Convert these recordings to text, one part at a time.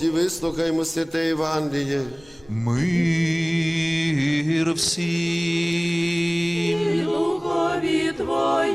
гості, вислухаймо святе Євангеліє. Мир всім. Духові Твоєму.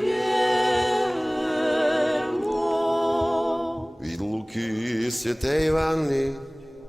Від Луки святе Євангеліє.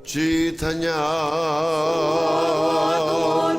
Читання. Тобі,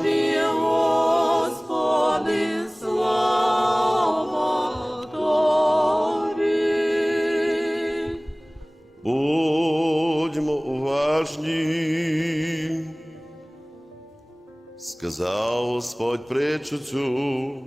Сказав Господь притчу цю.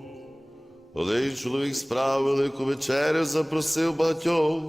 Коли чоловік справ велику вечерю запросив багатьох.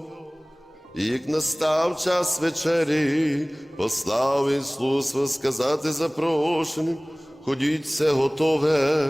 І як настав час вечері, послав він слуг сказати запрошеним, ходіть все готове.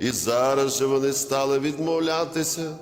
І зараз же вони стали відмовлятися.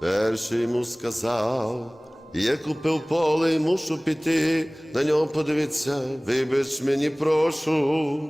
Перший йому сказав, я купив поле і мушу піти, на нього подивитися, вибач мені, прошу.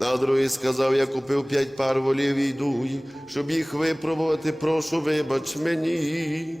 А другий сказав, я купив п'ять пар волів і йду, щоб їх випробувати, прошу, вибач мені.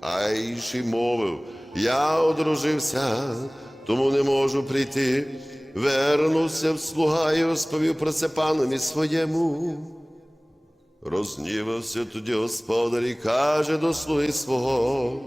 А інший мовив, я одружився, тому не можу прийти. Вернувся в слуга і розповів про це панові своєму. Рознівався тоді господар і каже до слуги свого.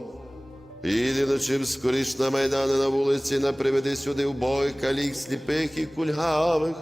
Іди ночим скоріш на майдани на вулиці, на приведи сюди вбоїх, калік, сліпих і кульгавих.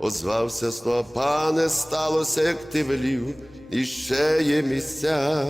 Озвався слова, пане, сталося, як ти велів, і ще є місця.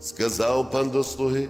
Сказав пан до слуги,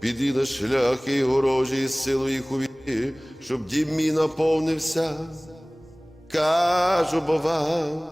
піди на шляхи і горожі, і силу їх увійти, щоб дім мій наповнився. Кажу бо вам,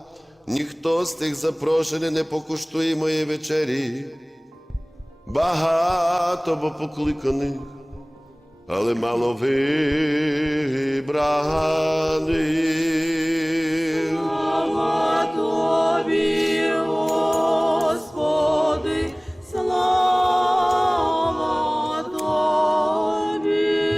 ніхто з тих запрошених не покуштує моєї вечері. Багато бо покликаних, але мало вибраних.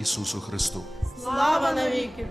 Ісусу Христу! Слава навіки.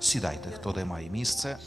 Сідайте, хто де має місце.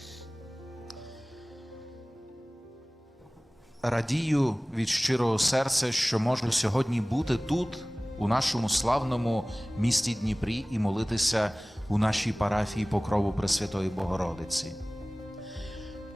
Радію від щирого серця, що можу сьогодні бути тут, у нашому славному місті Дніпрі, і молитися у нашій парафії Покрову Пресвятої Богородиці.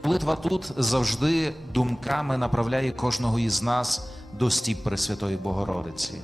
Молитва тут завжди думками направляє кожного із нас до стіп Пресвятої Богородиці.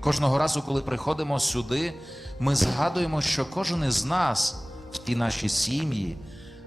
Кожного разу, коли приходимо сюди, ми згадуємо, що кожен із нас, всі наші сім'ї,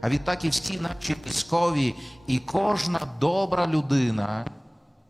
а відтак і всі наші військові, і кожна добра людина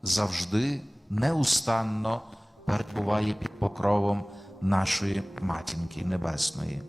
завжди неустанно перебуває під покровом нашої матінки Небесної.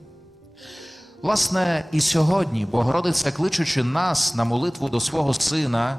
Власне, і сьогодні Богородиця, кличучи нас на молитву до свого Сина,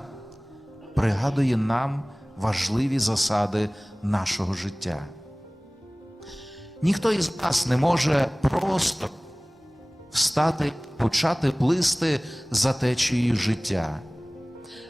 пригадує нам важливі засади нашого життя. Ніхто із нас не може просто встати, почати плисти за течією життя.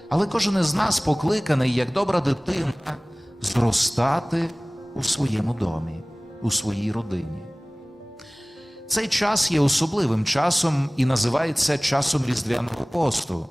Але кожен із нас покликаний, як добра дитина, зростати у своєму домі, у своїй родині. Цей час є особливим часом і називається часом Різдвяного посту.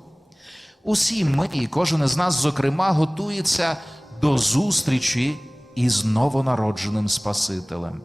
Усі ми, і кожен із нас, зокрема, готується до зустрічі із новонародженим Спасителем.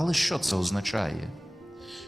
Але що це означає?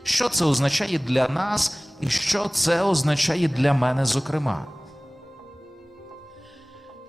Що це означає для нас, і що це означає для мене, зокрема?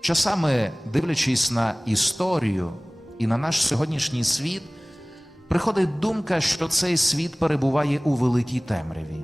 Часами, дивлячись на історію і на наш сьогоднішній світ, приходить думка, що цей світ перебуває у великій темряві,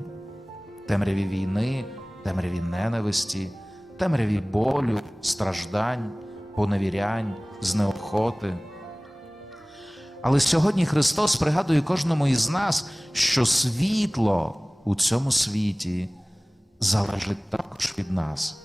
темряві війни, темряві ненависті, темряві болю, страждань, поневірянь, знеохоти. Але сьогодні Христос пригадує кожному із нас, що світло у цьому світі залежить також від нас.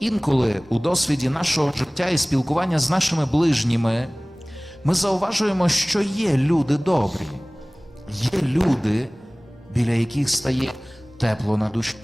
Інколи у досвіді нашого життя і спілкування з нашими ближніми ми зауважуємо, що є люди добрі, є люди, біля яких стає тепло на душі,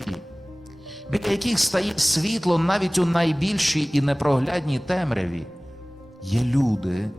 біля яких стає світло навіть у найбільшій і непроглядній темряві. Є люди,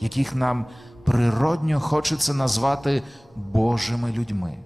яких нам природньо хочеться назвати Божими людьми.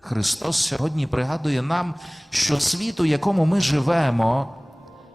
Христос сьогодні пригадує нам, що світ, у якому ми живемо,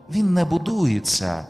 він не будується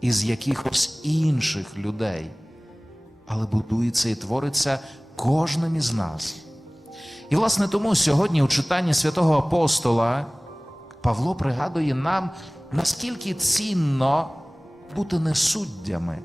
із якихось інших людей, але будується і твориться кожним із нас. І, власне, тому сьогодні у читанні святого апостола Павло пригадує нам, наскільки цінно бути не суддями,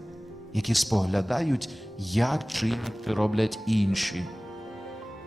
які споглядають, як чинять і роблять інші.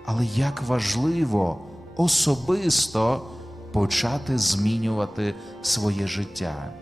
Але як важливо особисто почати змінювати своє життя,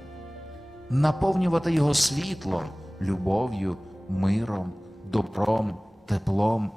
наповнювати його світлом, любов'ю, миром, добром, теплом,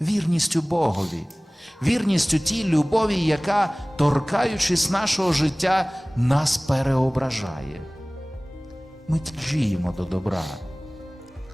вірністю Богові, вірністю тій любові, яка, торкаючись нашого життя, нас переображає. Ми тяжіємо до добра.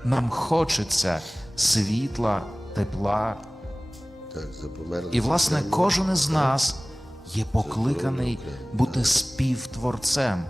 Нам хочеться світла, тепла. І, власне, кожен із нас є покликаний бути співтворцем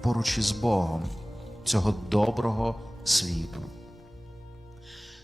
поруч із Богом цього доброго світу.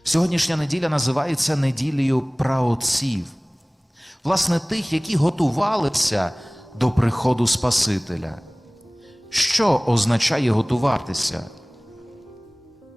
Сьогоднішня неділя називається неділею праотців, власне, тих, які готувалися до приходу Спасителя. Що означає готуватися?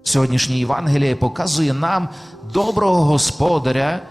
Сьогоднішнє Євангеліє показує нам доброго господаря,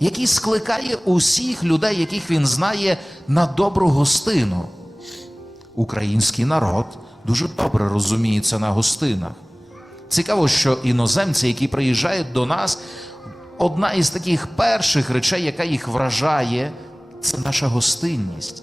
який скликає усіх людей, яких він знає, на добру гостину. Український народ дуже добре розуміється на гостинах. Цікаво, що іноземці, які приїжджають до нас, одна із таких перших речей, яка їх вражає, це наша гостинність,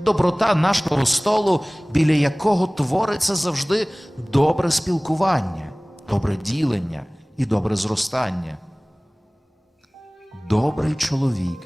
доброта нашого столу, біля якого твориться завжди добре спілкування, добре ділення і добре зростання. Добрий чоловік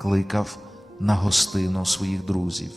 кликав на гостину своїх друзів.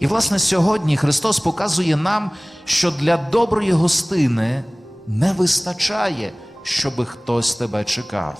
І, власне, сьогодні Христос показує нам, що для доброї гостини не вистачає, щоби хтось тебе чекав.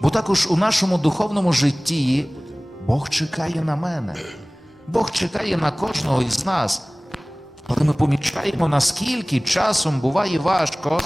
Бо також у нашому духовному житті Бог чекає на мене, Бог чекає на кожного із нас. Але ми помічаємо, наскільки часом буває важко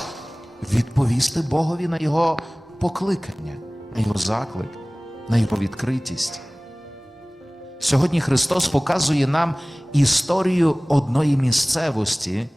відповісти Богові на Його покликання, на Його заклик, на Його відкритість. Сьогодні Христос показує нам історію одної місцевості,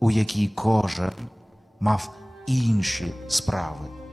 у якій кожен мав інші справи.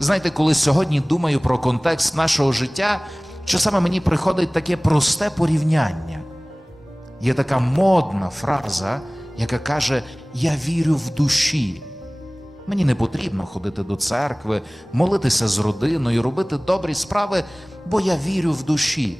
Знаєте, коли сьогодні думаю про контекст нашого життя, часами мені приходить таке просте порівняння. Є така модна фраза, яка каже: Я вірю в душі. Мені не потрібно ходити до церкви, молитися з родиною, робити добрі справи, бо я вірю в душі.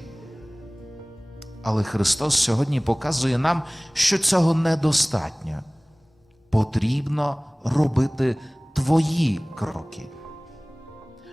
Але Христос сьогодні показує нам, що цього недостатньо. Потрібно робити твої кроки.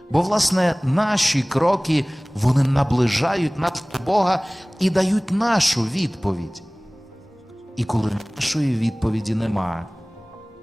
Бо, власне, наші кроки вони наближають нас до Бога і дають нашу відповідь. І коли нашої відповіді нема,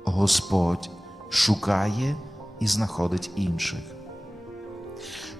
Господь шукає і знаходить інших.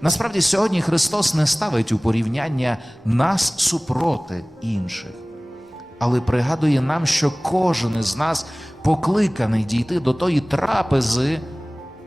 Насправді, сьогодні Христос не ставить у порівняння нас супроти інших, але пригадує нам, що кожен із нас покликаний дійти до тої трапези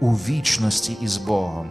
у вічності із Богом.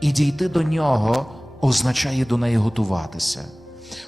І дійти до нього означає до неї готуватися,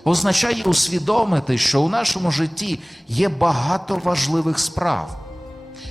означає усвідомити, що у нашому житті є багато важливих справ.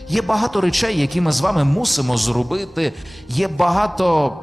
Є багато речей, які ми з вами мусимо зробити, є багато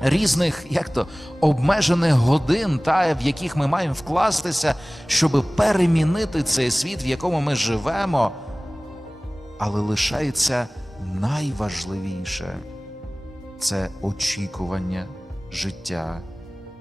різних, як то, обмежених годин, та, в яких ми маємо вкластися, щоб перемінити цей світ, в якому ми живемо. Але лишається найважливіше це очікування життя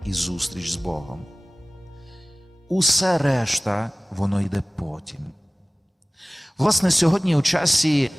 і зустріч з Богом. Усе решта, воно йде потім. Власне, сьогодні у часі,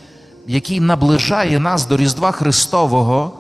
який наближає нас до Різдва Христового,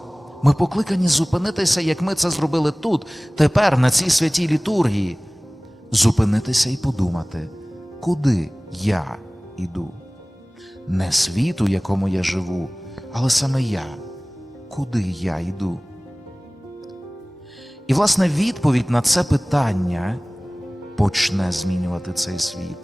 ми покликані зупинитися, як ми це зробили тут, тепер, на цій святій літургії, зупинитися і подумати, куди я іду. Не світ, у якому я живу, але саме я, куди я йду. І, власне, відповідь на це питання почне змінювати цей світ.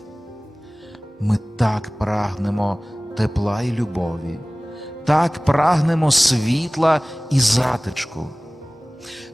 Ми так прагнемо тепла і любові, так прагнемо світла і затишку.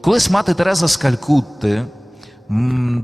Колись мати Тереза з Калькутти,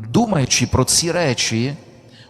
думаючи про ці речі,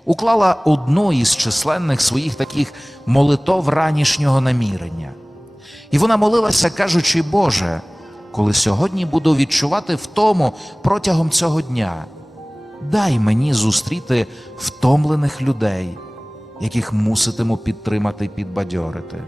уклала одну із численних своїх таких молитов ранішнього намірення. І вона молилася, кажучи, Боже, коли сьогодні буду відчувати втому протягом цього дня, дай мені зустріти втомлених людей, яких муситиму підтримати і підбадьорити.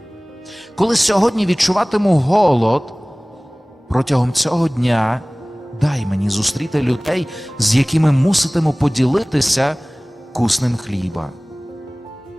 Коли сьогодні відчуватиму голод, протягом цього дня дай мені зустріти людей, з якими муситиму поділитися куснем хліба.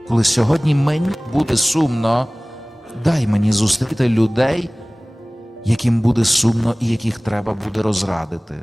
Коли сьогодні мені буде сумно, дай мені зустріти людей, яким буде сумно і яких треба буде розрадити.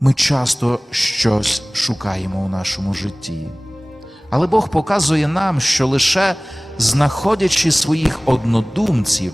Ми часто щось шукаємо у нашому житті. Але Бог показує нам, що лише знаходячи своїх однодумців,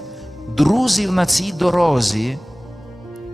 друзів на цій дорозі,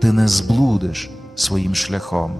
ти не зблудиш своїм шляхом,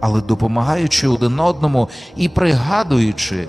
але допомагаючи один одному і пригадуючи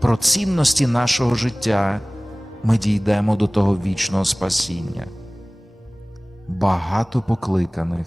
про цінності нашого життя, ми дійдемо до того вічного спасіння. Багато покликаних,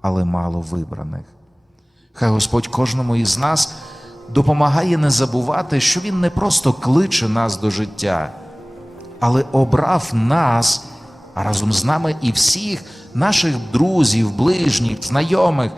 але мало вибраних. Хай Господь кожному із нас допомагає не забувати, що Він не просто кличе нас до життя, але обрав нас, а разом з нами і всіх наших друзів, ближніх, знайомих,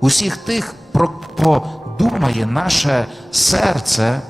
усіх тих, про кого думає наше серце,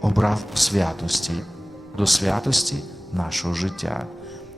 обрав святості, до святості нашого життя.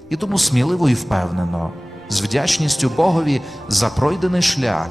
І тому сміливо і впевнено, з вдячністю Богові за пройдений шлях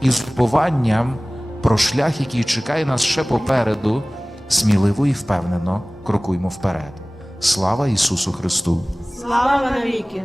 і з упованням про шлях, який чекає нас ще попереду, сміливо і впевнено крокуємо вперед. Слава Ісусу Христу! Слава навіки!